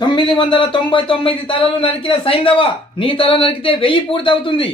తొమ్మిది వందల తొంభై తొమ్మిది తలలు నరికిన సైంధవ నీ తల నరికితే వెయ్యి పూర్తవుతుంది.